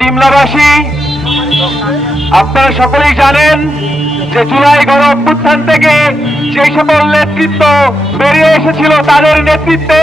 ডিমলাবাসী আপনারা সকলেই জানেন যে জুলাই গণ অভ্যুত্থান থেকে যে সকল নেতৃত্ব বেরিয়ে এসেছিল তাদের নেতৃত্বে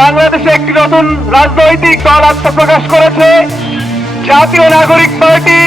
বাংলাদেশে একটি নতুন রাজনৈতিক দল আত্মপ্রকাশ করেছে। জাতীয় নাগরিক পার্টি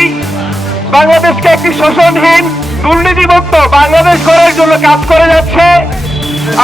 বাংলাদেশকে একটি শোষণহীন, দুর্নীতিমুক্ত বাংলাদেশ গড়ার জন্য কাজ করে যাচ্ছে।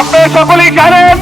আপনারা সকলেই জানেন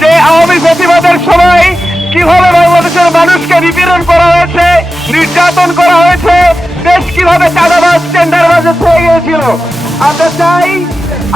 যে আওয়ামী প্রতিবাদের সময় কীভাবে বাংলাদেশের মানুষকে নিপীড়ন করা হয়েছে নির্যাতন করা হয়েছে। দেশ কীভাবে চাঁদাবাজ, টেন্ডারবাজে হয়ে গিয়েছিল? আমরা চাই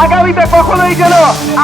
আগামীতে কখনোই যেন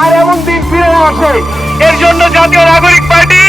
আর এমন দিন ফিরে না আসে। এর জন্য জাতীয় নাগরিক পার্টি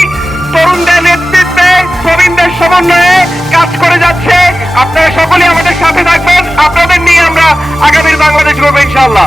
তরুণদের নেতৃত্বে, প্রবীণদের সমন্বয়ে কাজ করে যাচ্ছে। আপনারা সকলেই আমাদের সাথে থাকবেন। আপনাদের নিয়ে আমরা আগামীর বাংলাদেশ করব ইনশাআল্লাহ।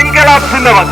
ইনকালাব জিন্দাবাদ